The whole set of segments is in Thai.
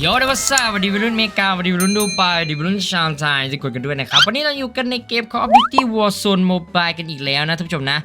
โยเดวัสซาวันดีวัยรุ่นเมกาวันดีวัยรุ่นดูไบวันดีวัยรุ่นชาวไทยจะกดกันด้วยนะครับ วันนี้เราอยู่กันในเกม Call of Duty Warzone Mobile กันอีกแล้วนะท่านผู้ชมนะ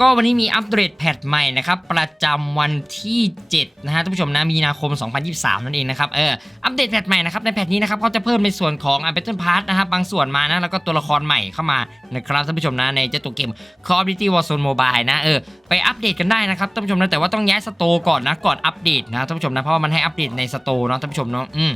ก็วันนี้มีอัปเดตแพทใหม่นะครับประจำวันที่ 7 นะฮะท่านผู้ชมนะมีนาคม 2023 นั่นเองนะครับเอออัปเดตแพทใหม่นะครับในแพทนี้นะครับเขาจะเพิ่มในส่วนของอ่า Battle Pass นะครับบางส่วนมานะแล้วก็ตัวละครใหม่เข้ามานะครับท่านผู้ชมนะในเจ้าตัวเกม Call of Duty Warzone Mobile นะเออไปอัปเดตกันได้นะครับท่านผู้ชมนะแต่ว่าต้องย้ายสโตก่อนนะก่อนอัปเดตนะท่านผู้ชมนะเพราะว่ามันให้อัปเดตในสโตเนาะท่านผู้ชมเนาะอืม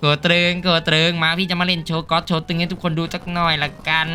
เกิดเตรงเกิดเตรงมาพี่จะมาเล่นโชว์ก็อตโชว์ตึงให้ทุกคนดูสักหน่อยละกัน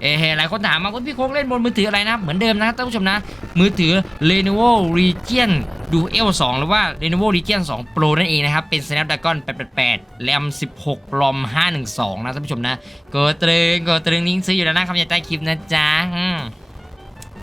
เอ้เฮหลายคนถามมาว่าพี่โค้งเล่นบนมือถืออะไรนะ เหมือนเดิมนะท่านผู้ชมนะ มือถือ Lenovo Legion Duel 2 หรือว่า Lenovo Legion 2 Pro นั่นเองนะครับ เป็น Snapdragon 888 RAM 16 ROM 512 นะท่านผู้ชมนะเกิดตรงเกิดตรงลิงก์ซื้ออยู่แล้วนะคำใต้คลิปนะจ๊ะ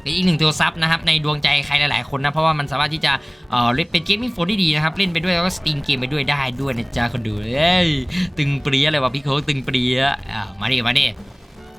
เป็นอีกหนึ่งตัวซับนะครับในดวงใจใครหลายๆคนนะ เพราะว่ามันสามารถที่จะเอ่อเล่นเป็นเกมมิ่งโฟนที่ดีนะครับ เล่นไปด้วยแล้วก็สตรีมเกมไปด้วยได้ด้วยนะจ๊ะคนดูเอ้ยตึงเปรี้ยเลยว่ะพี่โค้กตึงเปรี้ยอ่ามาดิมาดิ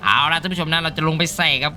เอาละท่านผู้ชมนะเราจะลงไปใส่ครับ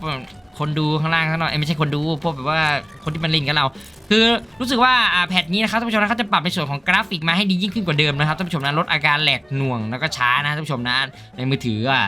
คนดูข้างล่างข้างนอกเอ้ยไม่ใช่คนดูพวกแบบว่าคนที่มันล่นกับเรา คือรู้สึกว่าแพทนี้นะครับท่านผู้ชมนะเขาจะปรับในส่วนของกราฟิกมาให้ดียิ่งขึ้นกว่าเดิมนะครับท่านผู้ชมนะลดอาการแหลกหน่วงแล้วก็ช้านะท่านผู้ชมนะในมือถืออะ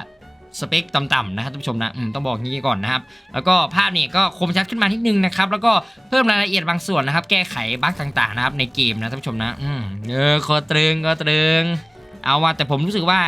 สเปคต่ำๆนะครับท่านผู้ชมนะมต้องบอกงี้ก่อนนะครับ แล้วก็ภาพนี่ก็คมชัดขึ้นมานิดนึงนะครับ แล้วก็เพิ่มรายละเอียดบางส่วนนะครับ แก้ไขบั๊กต่างๆนะครับในเกมนะท่านผู้ชมนะ อืมเออคอตรึงคอตรึง เอาว่าแต่ผมรู้สึกว่า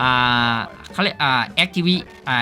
อ่าเขาเรียกอ่าแอคทีวีอ่า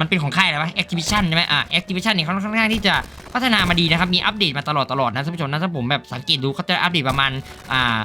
มันเป็นของค่ายอะไรวะ Activision ใช่ไหมอ่า Activision เนี่ยเขาค่อนข้างที่จะพัฒนามาดีนะครับ มีอัปเดตมาตลอดตลอดนะท่านผู้ชมนะถ้าผมแบบสังเกตดูเขาจะอัปเดตประมาณอ่า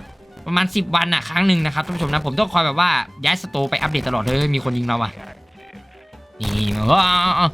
ประมาณ 10 วันอะครั้งหนึ่งนะครับท่านผู้ชมนะผมต้องคอยแบบว่าย้ายสโตไปอัปเดตตลอดเลยมีคนยิงเราอะนี่เออ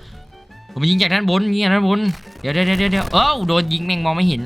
ผมยิงจากด้านบนยิงจากด้านบนเดี๋ยวเดี๋ยวเดี๋ยวเดี๋ยวเอ้าโดนยิงแม่งมองไม่เห็น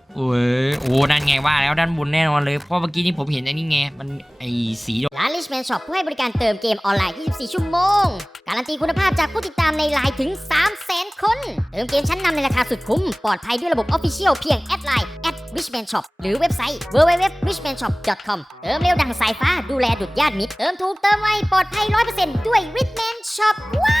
โอ้ยโอ้นั่นไงว่าแล้วด้านบนแน่นอนเลย เพราะเมื่อกี้นี้ผมเห็นไอ้นี่ไง มันไอ้สีร้าน Richman Shop ผู้ให้บริการเติมเกมออนไลน์ 24 ชั่วโมง การันตีคุณภาพจากผู้ติดตามในไลน์ถึง 300,000 คน เติมเกมชั้นนำในราคาสุดคุ้ม ปลอดภัยด้วยระบบ Official เพียงแอดไลน์ @richman shop หรือเว็บไซต์ www.richmanshop.com เติมเร็วดังสายฟ้าดูแลดุดญาติมิตรเติมถูกเติมไวปลอดภัย 100%ด้วย Richman Shop ว้า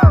ว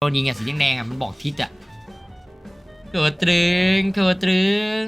โดนยิงอะสีแดงๆอะมันบอกทิศอะ เกิดตรึงเกิดตรึง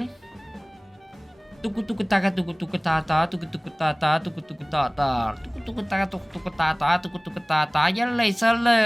ตุกุตุกุตากะตุกุตุกุตาตาตุกุตุกุตาตาตุกุตุกุตาตาตุกุตุกุตากะตุกุตุกุตาตาตุกุตุกุตาตายันเลยซะเลย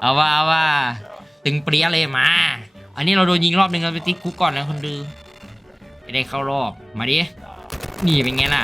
เอาว่าเอาว่าตึงเปรี้ยเลยมา อันนี้เราโดนยิงรอบหนึ่งเราไปติดคุกก่อนนะคนดูจะได้เข้ารอบมาดินี่เป็นไงล่ะ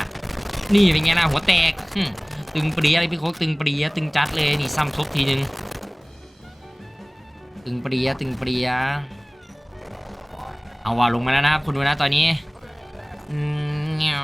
นี่เป็นไงล่ะหัวแตกตึงเปรี้ยเลยพี่โคกตึงเปรี้ยตึงจัดเลยนี่ซ้ำซบทีนึงตึงเปรียตึงเปรีย เอาว่าลงมาแล้วนะครับคุณดูนะตอนนี้อืมเงี้ย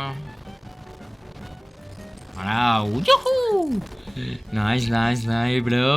มาแล้วยูฮู nice nice nice bro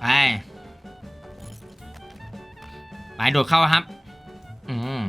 ไปไปโดดเข้าครับอืม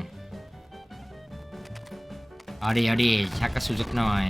เอาดิเอาดิชักกระสุนสักหน่อย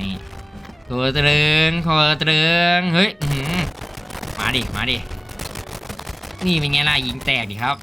โคตรเรืองโคตรเรืองเฮ้ยมาดิมาดินี่เป็นไงล่ะยิงแตกดิครับ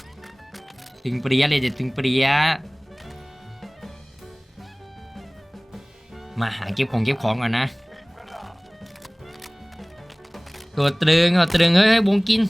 ตึงเปรี้ยเลยเด็ดตึงเปรี้ยมาหาเก็บของเก็บของก่อนนะตัวตรึงตัวตรึงเฮ้ยวงกิน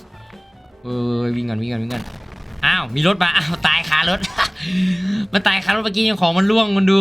เอ้ยวิ่งก่อนวิ่งก่อนวิ่งก่อนอ้าวมีรถมาอ้าวตายคารถมันตายคารถเมื่อกี้ยังของมันล่วงมันดู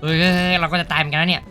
เฮ้ยเราก็จะตายเหมือนกันนะเนี่ย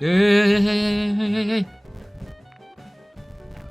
เฮ้ยเฮ้ยเฮ้ยเฮ้ยเฮ้ย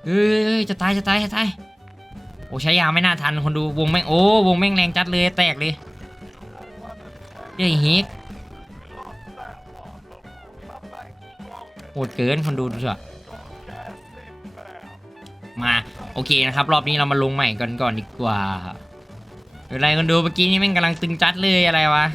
เฮ้ยจะตายจะตายจะตาย โอ้ใช้ยาไม่น่าทันคนดูวงแม่งโอ้วงแม่งแรงจัดเลยแตกเลยเฮ้ยฮิกโหดเกินคนดูดูสิมาโอเคนะครับ รอบนี้เรามาลงใหม่กันก่อนดีกว่าอะไรคนดูเมื่อกี้นี่แม่งกำลังตึงจัดเลยอะไรวะ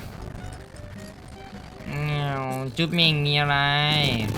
จุ๊บเมงมีอะไร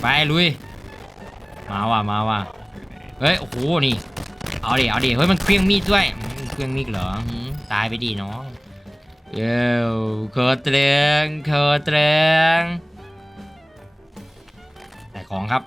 ไปลุย มาว่ะมาว่ะเฮ้ยโอ้โหนี่ เอาดิเอาดิเฮ้ยมันเครื่องมีดด้วยเครื่องมีดเหรอตายไปดิน้องเย้โคตรเตรงโคตรเตรงแต่ของครับ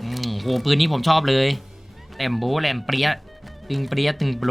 อืมโหปืนนี้ผมชอบเลยแหลมโบแหลมเปรี้ยตึงเปรี้ยตึงโบร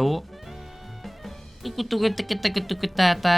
ตุกตุกตะกุตะกุตุกตาตา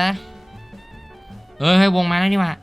เฮ้ยเฮ้วงมาแล้วนี่ว่า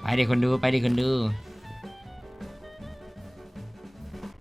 ไปเด็กคนดูไปเด็กคนดู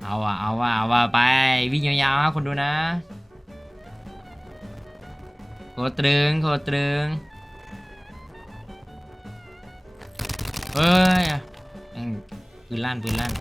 เอาว่ะเอาว่ะเอาว่ะไปวิ่งยาวๆครับคนดูนะโคตรึงโคตรึงเฮ้ยปืนลั่นปืนลั่น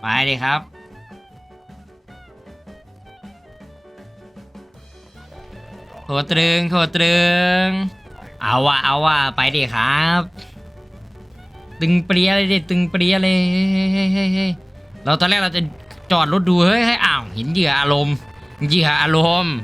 ไปดิครับโคตรึงโคตรึง เอาว่ะเอาว่ะไปดิครับ ตึงเปรียเลยดิตึงเปรียเลยเฮ้ยเฮ้ยเฮ้ยเราตอนแรกเราจะจอดรถดูเฮ้ยเฮ้ยอ้าวเห็นเหยื่ออารมณ์เหยื่ออารมณ์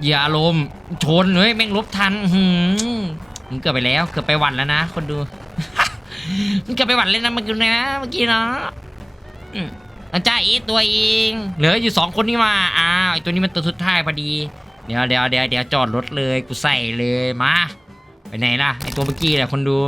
เหยื่ออารมณ์ชนเฮ้ยแม่งลบทันหืมมึงเกือบไปแล้วเกือบไปวันแล้วนะ คนดูมึงเกือบไปวันเลยนะเมื่อกี้นะเมื่อกี้เนาะอืมอาจารย์เอตัวเองเหลืออยู่สองคนนี่มาอ้าวไอตัวนี้มันตัวสุดท้ายพอดีเดี๋ยวเดี๋ยวเดี๋ยวเดี๋ยวจอดรถเลยกูใส่เลยมา ไปไหนล่ะไอตัวเมื่อกี้แหละคนดู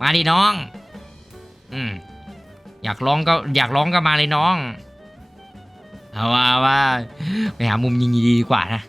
มาดิน้อง อืมอยากร้องก็อยากร้องก็มาเลยน้อง เอาว่าว่าไปหามุมยิงดีดีกว่านะ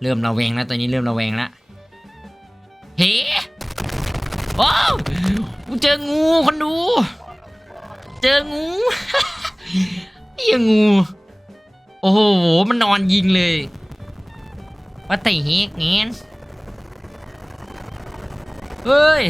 เริ่มระแวงแล้วตอนนี้เริ่มระแวงแล้วเฮ้โอ้วกูเจองูคนดู เจองูเฮียงู โอ้โห มันนอนยิงเลย ว่าต่เฮกเงี้ยเฮ้ย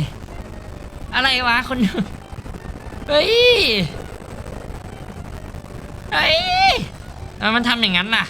อะไรวะคนเฮ้ย เฮ้ยทำไมมันทำอย่างนั้นล่ะ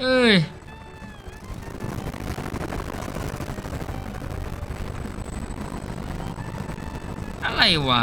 เอ้ยอะไรวะ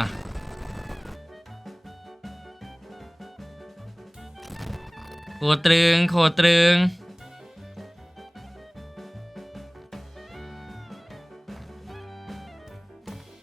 ตรึงโคตรึง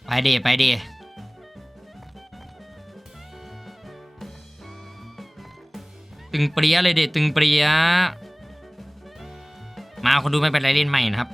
ไปดิไปดิตึงเปรี้ยเลยเด็ดตึงเปรี้ยมาคนดูไม่เป็นไรเล่นใหม่นะครับ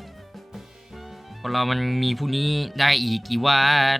คนเรามันมีผู้นี้ได้อีกกี่วัน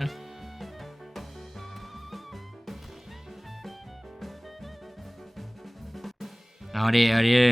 ดิเอาดิ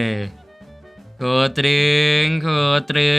โคตรึงโคตรึ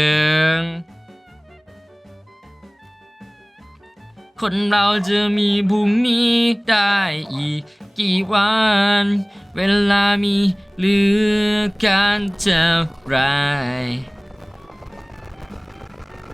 งคนเราจะมีพรุ่งนี้ได้อีกกี่วัน เวลามีเหลือการเท่าไร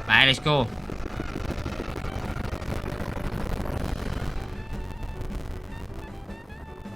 ไป let's go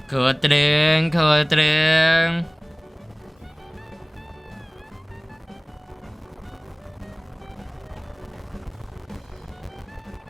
โคตรึงโคตรึง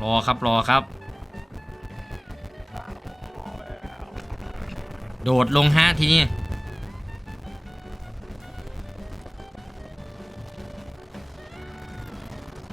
รอครับรอครับ โดดลงฮะทีนี้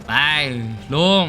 ไปลง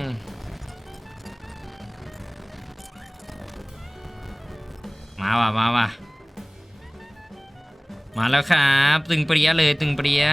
มาว่ะมาว่ะมาแล้วครับ ตึงเปรียเลยตึงเปรีย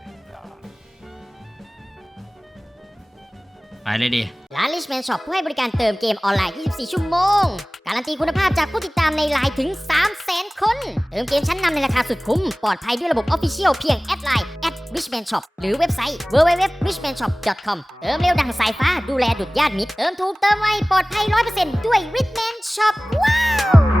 ไปเลยดิร้าน Richman Shop ผู้ให้บริการเติมเกมออนไลน์ 24 ชั่วโมง การันตีคุณภาพจากผู้ติดตามในไลน์ถึง 300,000 คน เติมเกมชั้นนำในราคาสุดคุ้ม ปลอดภัยด้วยระบบ Official เพียงแอดไลน์ @richman shop หรือเว็บไซต์ www.richmanshop.com เติมเร็วดังสายฟ้าดูแลดุดญาติมิตร เติมถูกเติมไวปลอดภัย 100%ด้วย Richman Shop ว้าว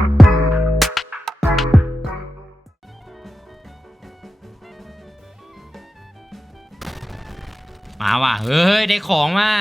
มาว่ะเฮ้ยได้ของมา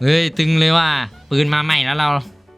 เฮ้ยตึงเลยว่ะปืนมาใหม่แล้วเรา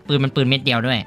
ปืนมันปืนเม็ดเดียวด้วย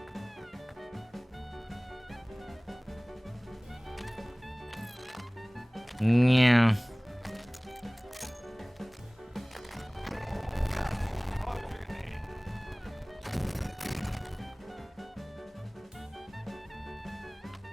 เงี้ย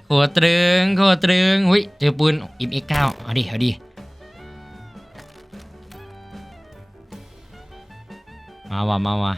โคตรึงโคตรึงหุ้ยเจอปืนอิมเอ็กเก้าเอาดิเอาดิ ว่ะมาว่ะ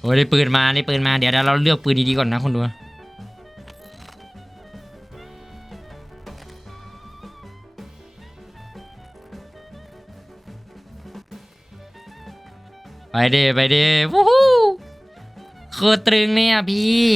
โอ้ยได้ปืนมาได้ปืนมาเดี๋ยวเราเลือกปืนดีๆก่อนนะคนดูไปเดไปเดวู้ฮู้คือตรึงเนี่ยพี่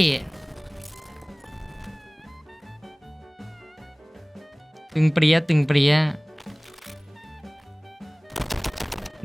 ตึงเปรี้ยตึงเปรี้ย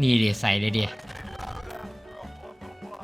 นี่เดี๋ยวใส่เลยเดี๋ยว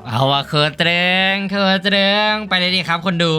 เอาว่ะเคอร์เตรงเคอร์เตรงไปเลยดิครับคนดู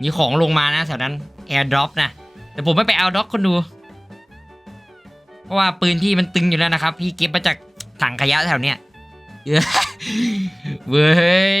มีของลงมานะแถวนั้นแอร์ดรอปนะแต่ผมไม่ไปเอาด็อกคนดู เพราะว่าปืนพี่มันตึงอยู่แล้วนะครับ พี่เก็บมาจากถังขยะแถวเนี้ย เว้ย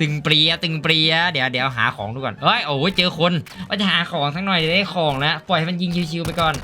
ตึงเปรียตึงเปรียเดี๋ยวเดี๋ยวหาของดูก่อนเอ้ยโอ้ยเจอคนว่าจะหาของสักหน่อยจะได้ของแล้วปล่อยให้มันยิงชิวๆไปก่อน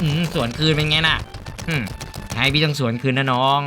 อืมสวนคืนเป็นไงน่ะอืมให้พี่ต้องสวนคืนนะน้อง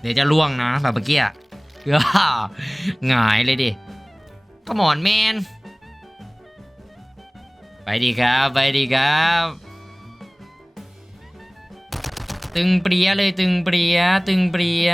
เดี๋ยวจะล่วงนะแบบเมื่อกี้อะหงายเลยดิก็หมอนแมนไปดีครับ ไปดีครับ ตึงเปรียเลยตึงเปรียตึงเปรีย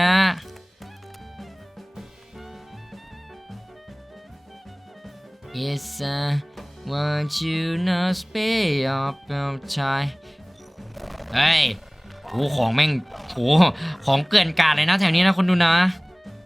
Yes I want you not stay up all time เฮ้ยโหของแม่งโหของเกลื่อนกาดเลยนะแถวนี้นะคนดูนะ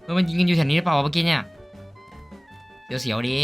เออมันยิงกันอยู่แถวนี้หรือเปล่าเมื่อกี้เนี่ยเดี๋ยวเสียวๆดิ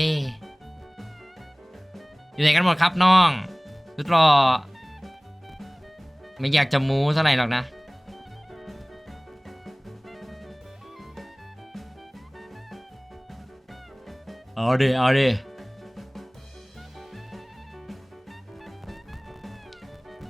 อยู่ไหนกันหมดครับน้องรุดรอ ไม่อยากจะมูเท่าไหร่หรอกนะ เอาดิ เอาดิ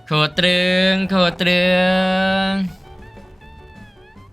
โคตรึง โคตรึง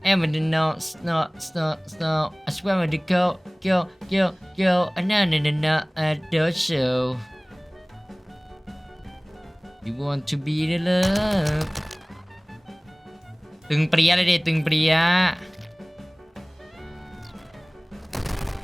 And when the snow, snow, snow, snow, I swear when the go, go, go, go, and now, no, no, no, I don't show. You want to be the love ตึงเปรียเลยเด็ตึงเปรีย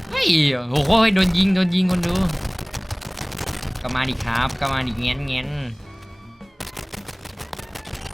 เฮ้ยโอ้โหโดนยิงโดนยิงคนดูก็มาดิครับก็มาดิเงี้ยนเงี้ยน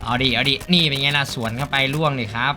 เอาดิเอาดินี่เป็นไงล่ะสวนเข้าไปล่วงเลยครับ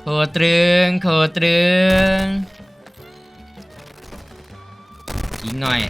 โคตรึงโคตรึงยิงหน่อย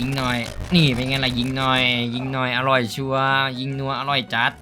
ยิงหน่อย นี่เป็นไงล่ะยิงหน่อย ยิงหน่อยอร่อยชัวร์ยิงนัวอร่อยจัด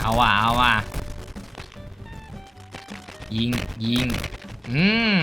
เอาว่ะเอาว่ะยิงยิงอืม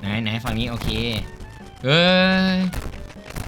ไหนไหนฝั่งนี้โอเคเอ้ย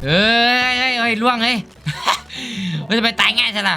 เอ้ยเอ้ยเอ้ยล่วงเฮ้ยมันจะไปตายง่ายใช่ล่ะ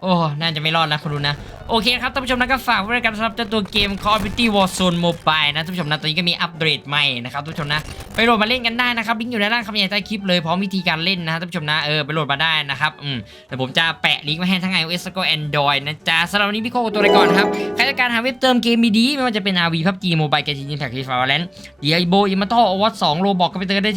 โอ้ น่าจะไม่รอดแล้วคุณดูนะ โอเคครับท่านผู้ชมนะก็ฝากไว้ด้วยกันสำหรับเจ้าตัวเกม Call of Duty Warzone Mobile นะท่านผู้ชมนะตอนนี้ก็มีอัปเดตใหม่นะครับท่านผู้ชมนะไปโหลดมาเล่นกันได้นะครับลิงก์อยู่ในล่างคำใต้คลิปเลยพร้อมวิธีการเล่นนะท่านผู้ชมนะเออไปโหลดมาได้นะครับอืมแต่ผมจะแปะลิงก์ไว้ให้ทั้ง iOS แล้วก็ Android นะจ๊ะสำหรับวันนี้พี่โคตัวไปก่อนครับใครต้องการหาเว็บเติมเกมดีๆไม่ว่าจะเป็น RV PUBG Mobile เกมจินแท็กทีฟาร์แลนด์ดีไอโบอิมาโต้อวัตสองโลบอกก็ไปเติมได้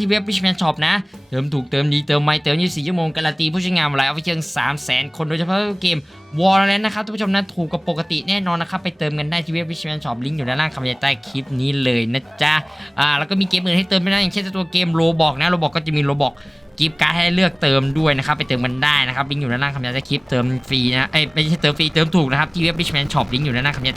ที่เว็บ Richman Shop นะเติมถูกเติมดีเติมไม่เติม 24 ชั่วโมงการันตีผู้ใช้งานมาแล้วเอาไปเชียง300,000 คนโดยเฉพาะเกมวอลเลนนะครับท่านผู้ชมนะถูกกว่าปกติแน่นอนนะครับไปเติมกันได้ที่เว็บ Richman Shop ลิงก์อยู่ด้านล่างคำบรรยายใต้คลิปนี้เลยนะจ๊ะอ่าแล้วก็มีเกมอื่นให้เติมไม่ได้อย่างเช่นตัวเกมโลบอกนะโลบอกก็จะมีโลบอกกิฟต์การ์ดให้เลือกเติมด้วยนะครับไปเติมกันได้นะครับลิงก์อยู่ด้านล่างคำบรรยาต้คลิปเติมฟรีนะเอ้ยไม่ใช่เติมฟรีเติมถูกนะครับที่เว็บ Richman Shop ลิงก์อยู่ด้านล่างคำบรรยา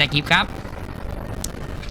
ต้คลิปครับ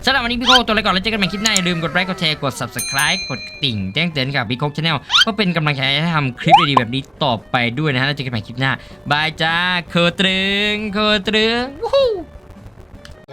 สำหรับวันนี้พี่โคกตัวอะไรก่อนแล้วเจอกันใหม่คลิปหน้าอย่าลืมกดไลค์กดแชร์กด subscribe กดกระดิ่งแจ้งเตือนกับพี่โคกชาแนลก็เป็นกำลังใจให้ทำคลิปดีๆแบบนี้ต่อไปด้วยนะฮะแล้วเจอกันใหม่คลิปหน้าบายจ้าเคอตรึงเคอตรึงวู้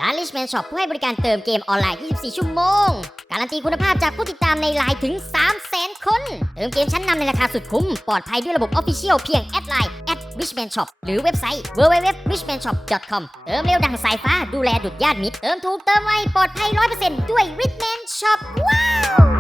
ร้าน Richman Shop ผู้ให้บริการเติมเกมออนไลน์ 24 ชั่วโมง การันตีคุณภาพจากผู้ติดตามในไลน์ถึง 300,000 คน เติมเกมชั้นนำในราคาสุดคุ้ม ปลอดภัยด้วยระบบ Official เพียงแอดไลน์ @richman shop หรือเว็บไซต์ www.richmanshop.com เติมเร็วดังสายฟ้าดูแลดุดญาติมิตร เติมถูกเติมไวปลอดภัย 100%ด้วย Richman Shop ว้าว